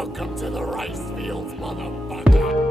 Welcome to the rice fields, motherfucker.